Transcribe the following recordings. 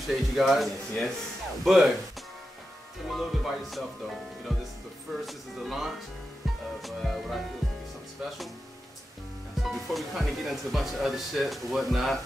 Appreciate you guys. Yes, yes. But tell me a little bit about yourself, though. You know, this is the first. This is the launch of uh, what I feel is gonna be something special. So before we kind of get into a bunch of other shit or whatnot,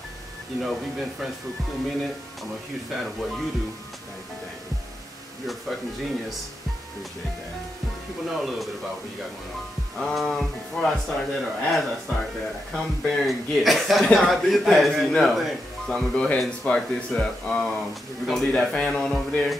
you know, we've been friends for a cool minute. I'm a huge fan of what you do. Thank you, thank you. You're a fucking genius. Appreciate that. People know a little bit about what you got going on. Um, before I start that, or as I start that, I come bearing gifts. Do your thing, as man, you know. So I'm gonna go ahead and spark this up. Um, we're gonna leave that fan on over there.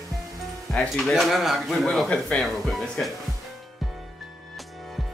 Actually, let's. No, no, no, we, turn we're gonna cut the fan real quick. Let's cut it.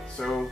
So,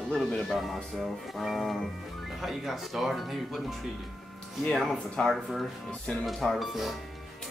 a little bit about myself. Um, How you got started? Maybe what intrigued you? Yeah, I'm a photographer, a cinematographer,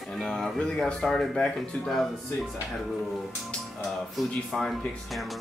and uh, I really got started back in 2006. I had a little uh, Fuji FinePix camera.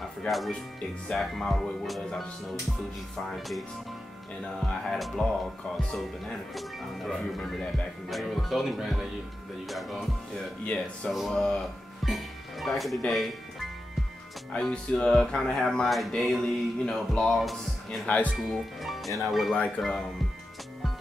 I forgot which exact model it was. I just know it was Fuji FinePix, and uh, I had a blog called Soul Banana Crew. I don't know if you remember that back in the day. remember the clothing brand that you that you got going. Yeah. Yeah, so uh, back in the day, I used to uh, kind of have my daily, you know, blogs in high school, and I would like um,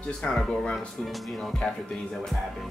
just kind of go around the school, you know, capture things that would happen,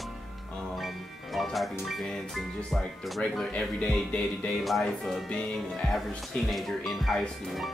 um, all type of events, and just like the regular, everyday, day-to-day life of being an average teenager in high school.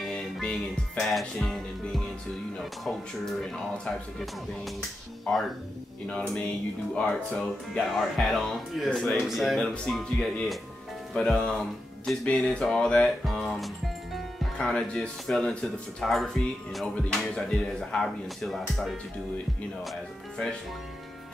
And being into fashion and being into, you know, culture and all types of different things, art, you know what I mean? You do art, so you got an art hat on. Yeah, Just you know what I'm yeah, let them see what you got. Yeah, but um, just being into all that, um, I kind of just fell into the photography, and over the years I did it as a hobby until I started to do it, you know, as a profession.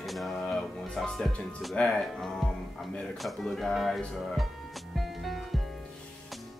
And uh, once I stepped into that, um, I met a couple of guys. Uh,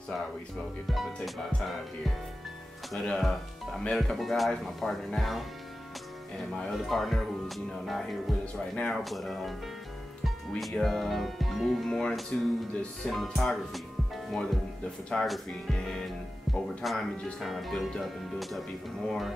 sorry, we spoke it. I'm gonna take my time here. But uh, I met a couple guys. My partner now, and my other partner, who's you know not here with us right now, but um, we uh, moved more into the cinematography more than the photography, and over time it just kind of built up and built up even more.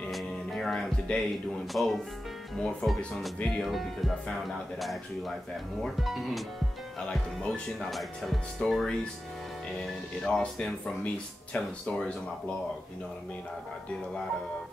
And here I am today doing both, more focused on the video because I found out that I actually like that more. Mm-hmm. I like the motion. I like telling stories, and it all stemmed from me telling stories on my blog. You know what I mean? I, I did a lot of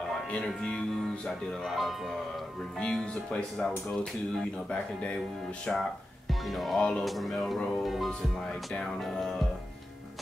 uh, interviews. I did a lot of uh, reviews of places I would go to. You know, back in the day we would shop. You know, all over Melrose and like down uh,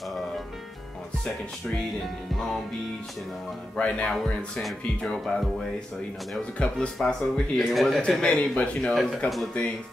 um, on Second Street in, in Long Beach. And uh, right now we're in San Pedro, by the way. So you know, there was a couple of spots over here. It wasn't too many, but you know, it was a couple of things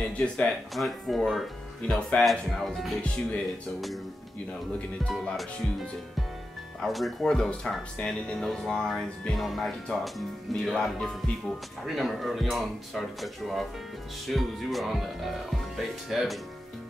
and just that hunt for you know fashion. I was a big shoe head, so we were you know looking into a lot of shoes, and I would record those times, standing in those lines, being on NikeTalk. You meet a lot of different people. I remember early on, sorry to cut you off with the shoes. You were on the uh, on the Bapes heavy.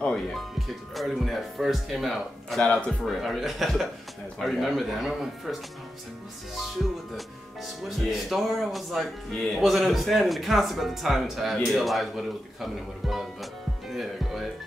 Oh yeah, You kicked it early when that first came out. I- shout out to I, Pharrell. re- I remember that. I remember when it first came out. I was like, "What's this shoe with the at Yeah. the store?" I was like, Yeah, I wasn't understanding the concept at the time until I Yeah. realized what it was becoming and what it was. But yeah, go ahead.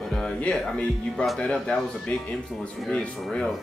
But uh, yeah, I mean, you brought that up. That was a big influence for me. Yeah. Is Pharrell,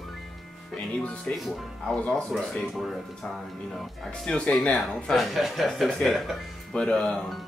and he was a skateboarder. I was also Right. a skateboarder at the time. You know, I can still skate now. Don't try me. I still skate. But um,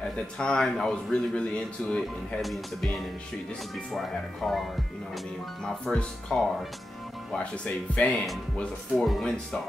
at the time, I was really, really into it and heavy into being in the street. This is before I had a car. You know what I mean? My first car, well, I should say van, was a Ford Windstar.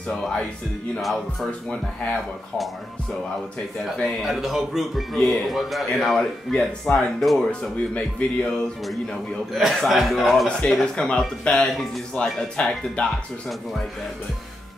So I used to, you know, I was the first one to have a car. So I would take that van. Out of the whole group or crew Yeah, or whatnot. and yeah. I would, we had the sliding door, so we would make videos where you know we open the sliding door, all the skaters come out the back and just like attack the docks or something like that. But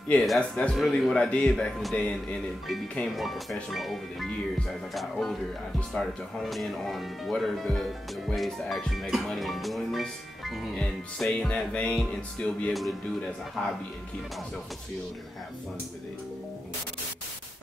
yeah, that's that's really what I did back in the day, and, and it, it became more professional over the years. As I got older, I just started to hone in on what are the, the ways to actually make money in doing this, Mhm. and stay in that vein, and still be able to do it as a hobby and keep myself fulfilled and have fun with it. You know.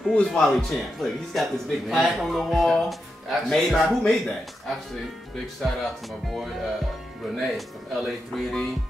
Who is Wally Champ? Look, he's got this big Man. plaque on the wall. Actually, Made by who made that? Actually, big shout out to my boy uh, Renee from LA3D.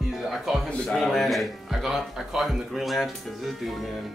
He's I call him the Shout Green Lantern. I call I call him the Green Lantern because this dude, man,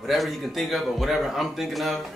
whatever he can think of or whatever I'm thinking of,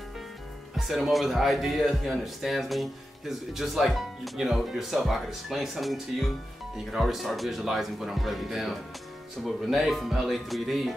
I sent him over the idea. He understands me. His just like you know yourself, I could explain something to you, and you could already start visualizing what I'm breaking down. So with Renee from LA3D,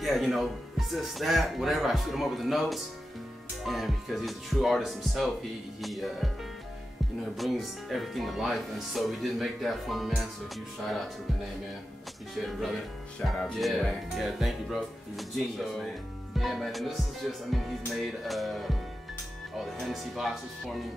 yeah, you know, it's this, that, whatever. I shoot him over the notes, and because he's a true artist himself, he he uh, you know, it brings everything to life. And so he did make that for me, man. So huge shout out to Renee, man. Appreciate it, brother. Shout out to Yeah, you, man. yeah, thank you, bro. He's a genius, So, man. Yeah, man, and this is just, I mean, he's made uh, all the Hennessy boxes for me,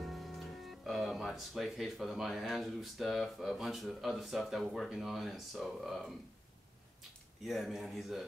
uh, my display case for the Maya Angelou stuff, a bunch of other stuff that we're working on, and so, um, yeah, man, he's a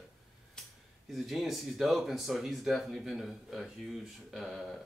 he's a genius. He's dope, and so he's definitely been a, a huge uh, uh,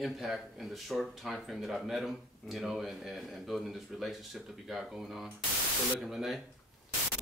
impact in the short time frame that I've met him, you Mhm. know, and, and, and building this relationship that we got going on. So, looking, Renee.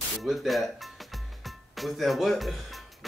So with that, with that, what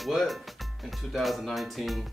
what in 2019,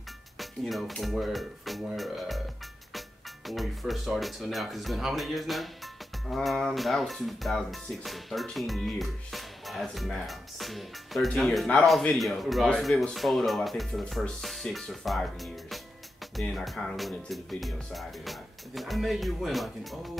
you know, from where from where uh, from where you first started till now? Because it's been how many years now? Um, that was 2006, so 13 years as of now. Sick. 13 Now- years, not all video. Most of it was photo, I think, for the first six or five years. Then I kind of went into the video side and I, And then I made you win like in oh,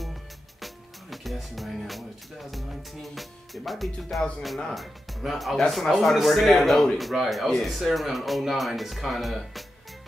I'm guessing right now. What 2019? it might be 2009. Around, I That's when I was started working at Loaded. Right. I was Yeah. gonna say around 09 is kind of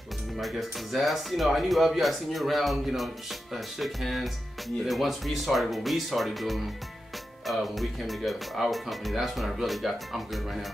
was my guess because that's you know I knew of you. I seen you around. You know, sh- uh, shook hands. Yeah. And then once we started, what we started doing, uh, when we came together for our company, that's when I really got. I'm good right now.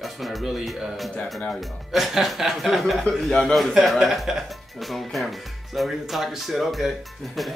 That's when I really. Uh, tapping out, y'all. y'all noticed that, right? That's on camera. so we were talking shit. Okay.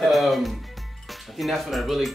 Um, I think that's when I really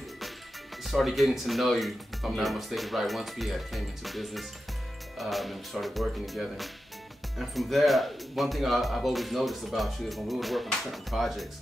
started getting to know you. If I'm Yeah. not mistaken, right? Once we had came into business um, and we started working together. And from there, one thing I, I've always noticed about you is when we would work on certain projects,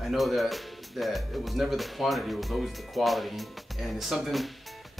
I know that that it was never the quantity; it was always the quality. And it's something,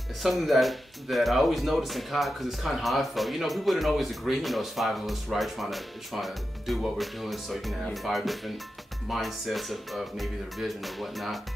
it's something that that I always noticed in COD because it's kind of how I felt. You know, we wouldn't always agree. You know, it's five of us, right? Trying to trying to do what we're doing, so you can have Yeah. five different mindsets of, of maybe their vision or whatnot.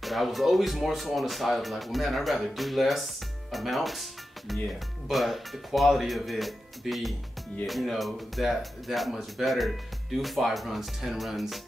But I was always more so on the side of like, well, man, I'd rather do less amounts, Yeah, but the quality of it be yeah. you know that that much better do five runs ten runs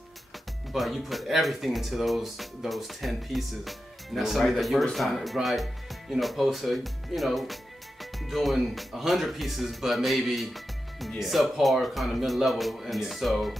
but you put everything into those those 10 pieces and that's You're something right that you were kind of right you know opposed to you know doing 100 pieces but maybe Yeah. subpar kind of mid-level and Yeah. so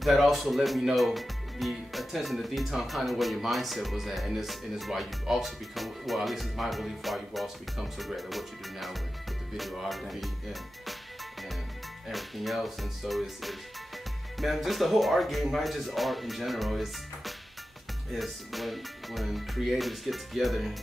that also let me know the attention to detail kind of where your mindset was at and this and is why you also become well at least it's my belief why you've also become so great at what you do now with, with the videography and, and everything else and so it's, it's man just the whole art game right just art in general is is when when creatives get together it's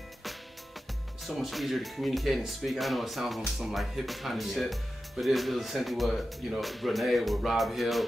so much easier to communicate and speak I know it sounds like some like hippie kind of Yeah. shit but it is essentially what you know Renee with Rob Hill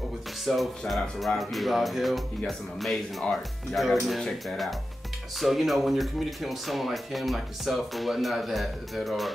or with yourself Shout out to Rob Hill. Rob Hill. He got some amazing art. Y'all gotta go check that out. So you know when you're communicating with someone like him, like yourself or whatnot, that that are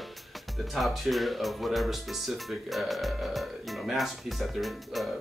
the top tier of whatever specific uh, uh, you know masterpiece that they're in, uh,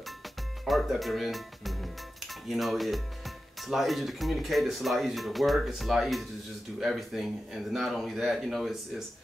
art that they're in. Mm-hmm. You know it. It's a lot easier to communicate. It's a lot easier to work. It's a lot easier to just do everything. And not only that, you know, it's it's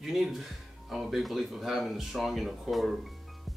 you need. I'm a big believer of having a strong, you know, core.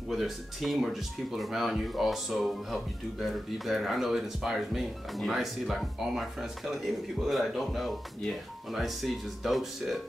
Whether it's a team or just people around you, also help you do better, be better. I know it inspires me. Like when Yeah. I see like all my friends killing, even people that I don't know, Yeah. when I see just dope shit,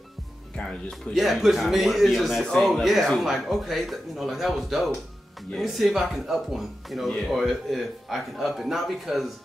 Kind of just push yeah, pushes me. It's just oh yeah, too. I'm like okay, you know, like that was dope. Yeah. Let me see if I can up one, you know, Yeah. or if, if I can up it. Not because,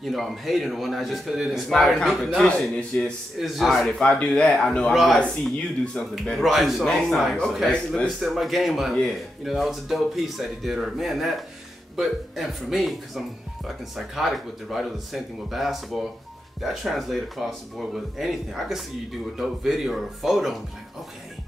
you know, I'm hating or whatnot, just because it It's not a inspired. Competition. It's just, It's just- all right. If I do that, I know I'm gonna see you do something better right, too so the next I'm time. like, So okay, let's- let me let's- step my game up. Yeah. You know, that was a dope piece that he did, or man, that. But and for me, because I'm fucking psychotic with it, right? It was the same thing with basketball. That translated across the board with anything. I could see you do a dope video or a photo and be like, okay,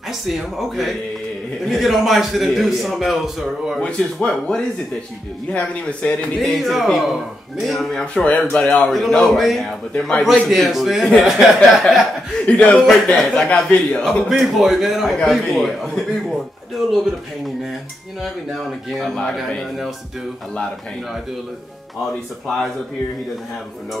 I see him. Okay, Yeah, yeah, yeah, let me get on my shit and do something else, or, or Which is what? What is it that you do? You haven't even said anything Me, to the oh, people. me? You know what I mean? I'm sure everybody already You know know right now, but there might break be some dance, people. man. he does I'm break dance. I got video. I'm a b-boy, man. I'm I a b-boy. video. I'm a b-boy. I do a little bit of painting, man. You know, every now and again, A when lot I got painting. nothing else to do. a lot of pain. You know, I do a little. all these supplies up here, he doesn't have them for no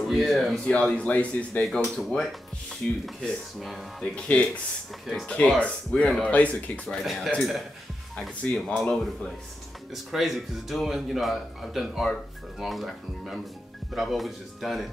reason. Yeah. You see all these laces, they go to what? Shoes. The kicks, man. The kicks. The kicks, The the kicks. art, We're in the the art. place of kicks right now too. I can see them all over the place. It's crazy because doing, you know, I, I've done art for as long as I can remember, but I've always just done it.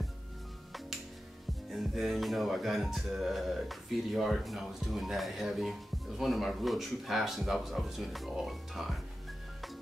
And then, you know, I got into uh, graffiti art, and I was doing that heavy. It was one of my real true passions. I was, I was doing it all the time.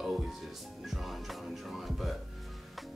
Always just drawing, drawing, drawing. But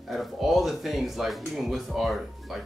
out of all the things, like even with art, like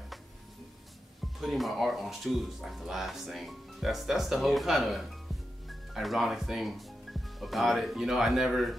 putting my art on shoes like the last thing. That's that's the whole kind of ironic thing about it. You know, I never.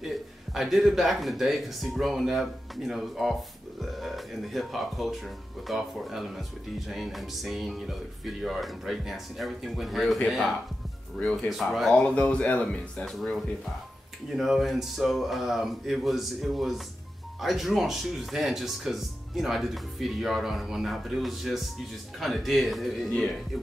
It, I did it back in the day because see, growing up, you know, off uh, in the hip hop culture with all four elements, with DJing, MCing, you know, the graffiti art and breakdancing, everything went Real hip hop. Real hip hop. right. All of those elements. That's real hip hop. you know and so um, it was it was i drew on shoes then just because you know i did the graffiti art on it and whatnot but it was just you just kind of did it, it, Yeah. it, it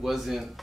wasn't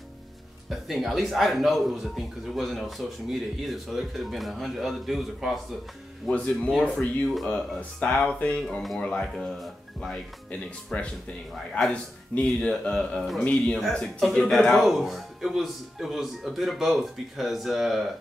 a thing at least i didn't know it was a thing because there wasn't no social media either so there could have been a hundred other dudes across the Was it more Yeah. for you a, a style thing or more like a like an expression thing? Like I just needed a, a, a medium to, get that out. Or, It was it was a bit of both because uh,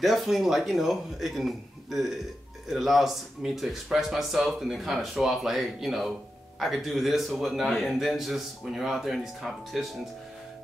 definitely like you know it can it, it allows me to express myself and then kind of show off like hey you know I could do this or whatnot Yeah. and then just when you're out there in these competitions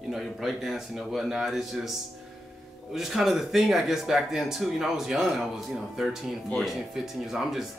you know you're breakdancing or whatnot it's just it was just kind of the thing I guess back then too you know I was young I was you know 13 14 Yeah. 15 years old I'm just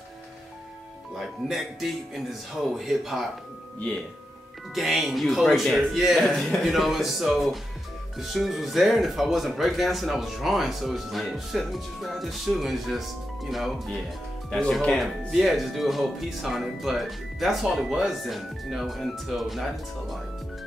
like neck deep in this whole hip hop yeah. game You culture. Yeah, you know, and so the shoes was there, and if I wasn't breakdancing, I was drawing. So it's just like, Yeah. well, shit, let me just grab this shoe and just, you know, Yeah. That's your whole- canvas. Yeah, just do a whole piece on it. But that's all it was then, you know, until not until like, what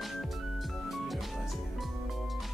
year was it?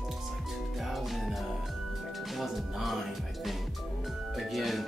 It's like 2000, uh, like 2009, I think. Again,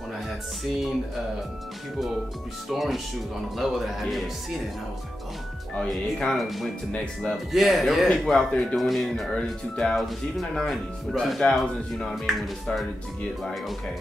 when I had seen um, people restoring shoes on a level that I had Yeah. never seen it, and I was like, oh. Oh yeah, it kind of went to next level. Yeah, there yeah. were people out there doing it in the early 2000s, even the 90s, but Right. 2000s, you know what I mean, when it started to get like, okay,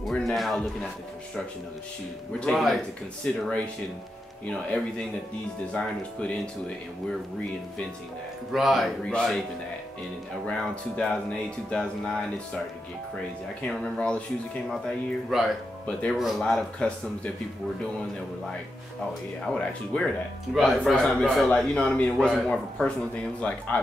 we're now looking at the construction of the shoe. We're taking Right. into consideration, you know, everything that these designers put into it, and we're reinventing that, Right, We're right. reshaping that. And around 2008, 2009, it started to get crazy. I can't remember all the shoes that came out that year, Right. but there were a lot of customs that people were doing that were like, oh yeah, I would actually wear that. Right, the first right, time it right. felt like, you know what I mean? It wasn't Right. more of a personal thing. It was like, I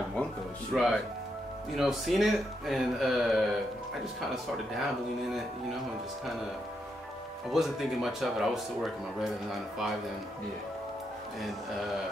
want those shoes. Right. You know, seen it, and uh, I just kind of started dabbling in it, you know, and just kind of. I wasn't thinking much of it. I was still working my regular nine to five then, Yeah. and uh,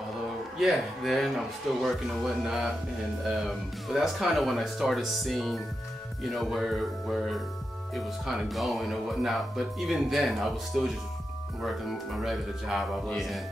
although yeah, then I was still working and whatnot, and um, but that's kind of when I started seeing, you know, where where it was kind of going or whatnot. But even then, I was still just working my regular job. I wasn't.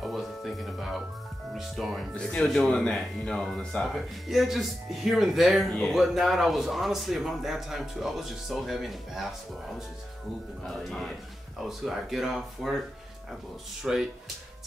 I wasn't thinking about restoring. But still doing that, you know, on the side. Okay. Yeah, just here and there Yeah. or whatnot. I was honestly around that time too. I was just so heavy into basketball. I was just hooping all Oh, the yeah. time. I was. I get off work. I go straight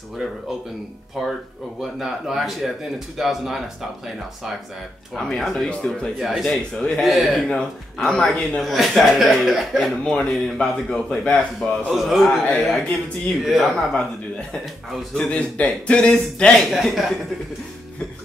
to whatever open park or whatnot. No, actually, at the end of 2009, I stopped playing outside because I had. torn I mean, I know you still play to Yeah, I this day, so it had, yeah. you know, I'm know. not getting up on Saturday in the morning and about to go play basketball. I was So hooping, I, hey, man. I give it to you. Yeah. I'm not about to do that. I was hoping. to this day. To this day.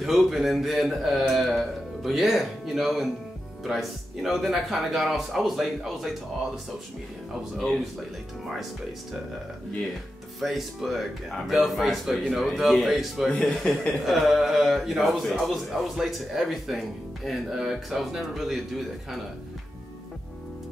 hooping and then uh but yeah you know and but I, you know then i kind of got off i was late i was late to all the social media i was Yeah. always late late to myspace to uh yeah. Facebook the facebook you know the Yeah. facebook uh, you know i was i was i was late to everything and uh because i was never really a dude that kind of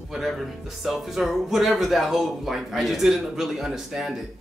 whatever the selfies or whatever that whole like i just didn't really understand it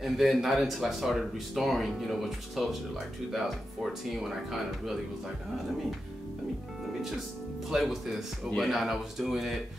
and then not until I started restoring, you know, which was closer to like 2014, when I kind of really was like, ah, let me, let me, let me just play with this or Yeah. whatnot. And I was doing it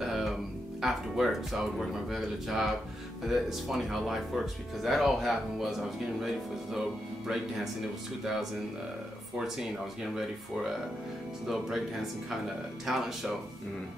um, after work, so I would work my regular job. But that, it's funny how life works because that all happened was I was getting ready for this little breakdancing. It was 2014. I was getting ready for a this little breakdancing kind of talent show Mhm.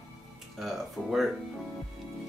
uh, for work.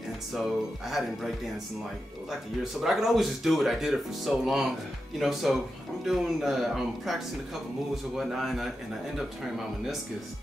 And so I hadn't breakdanced in like it was like a year or so, but I could always just do it. I did it for so long, you know. So I'm doing, uh, I'm practicing a couple moves or whatnot, and I, and I end up tearing my meniscus.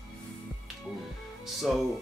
So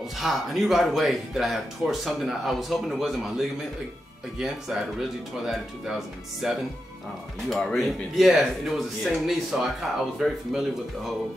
I was hot. I knew right away that I had tore something. I, I was hoping it wasn't my ligament again, because I had originally tore that in 2007. Oh, you already been. Yeah, and it was the Yeah. same knee, so I I was very familiar with the whole,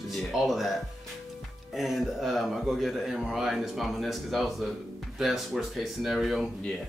just Yeah. all of that. And um, I go get an MRI, and it's my meniscus. That was the best worst case scenario. Yeah.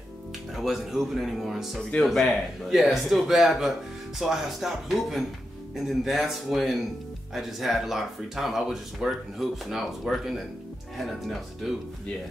And I wasn't hooping anymore, and so Still because- bad. But Yeah, still bad, but so I had stopped hooping, and then that's when I just had a lot of free time. I was just working hoops hoop, and I was working and had nothing else to do. Yeah.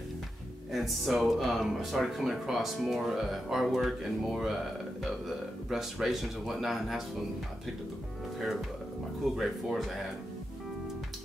And so um, I started coming across more uh, artwork and more uh, of the restorations and whatnot, and that's when I picked up a, a pair of uh, my Cool Grey fours I had,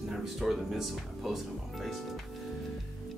and I restored them in some. I posted them on Facebook,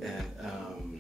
and um,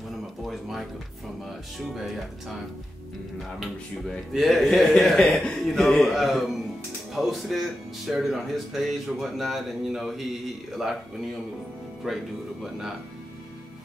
one of my boys, Mike from uh, Shube at the time, Mm, I remember Shube. yeah, yeah, yeah. you know, um, posted it, shared it on his page or whatnot, and you know, he, he a lot when you know, great dude or whatnot.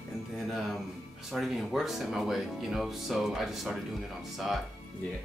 And then um, I started getting work sent my way, you know, so I just started doing it on the side. yeah.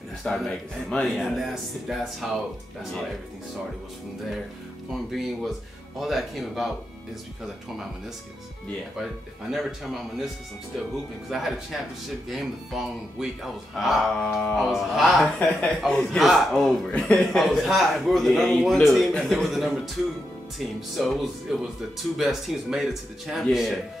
And I started making some money and out of it. that's that's how that's how everything started. Was from there. Point being was all that came about is because I tore my meniscus. Yeah. If I, if I never tear my meniscus, I'm still hooping because I had a championship game the following week. I was hot. I was hot. I was hot. over. I was hot. and We were the Yeah, number one team, and they were the number two team. So it was it was the two best teams made it to the championship. Yeah.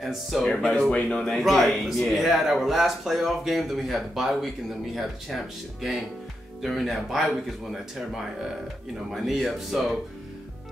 And so Everybody's you know, waiting on that right. game. So yeah. we had our last playoff game, then we had the bye week, and then we had the championship game. During that bye week is when I tear my uh, you know my knee up. So,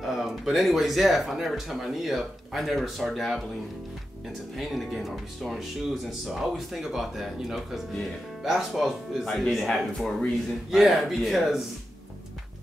um, but anyways, yeah. If I never tear my knee up, I never start dabbling into painting again or restoring shoes. And so I always think about that, you know, because yeah. basketball is Like, is, did it happen for a reason? yeah, Like, because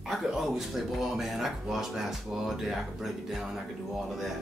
I could always play ball, man. I could watch basketball all day. I could break it down. I could do all of that.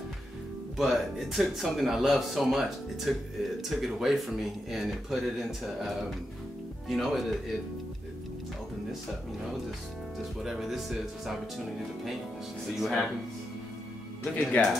But it took something I loved so much. It took it took it away from me, and it put it into, um, you know, it, it it opened this up. You know, this this whatever this is, this opportunity to paint. See what happens. Look at God.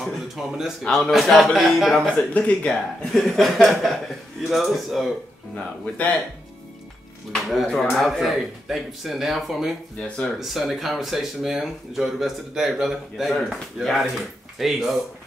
Off the. I don't know what y'all believe, but I'm gonna say, look at God. you know, so. no, with that, we're gonna move to our outro. Hey, thank you for sitting down for me. Yes, sir. This Sunday conversation, man. Enjoy the rest of the day, brother. Yes, thank sir. you. We out of here. Peace. Dope.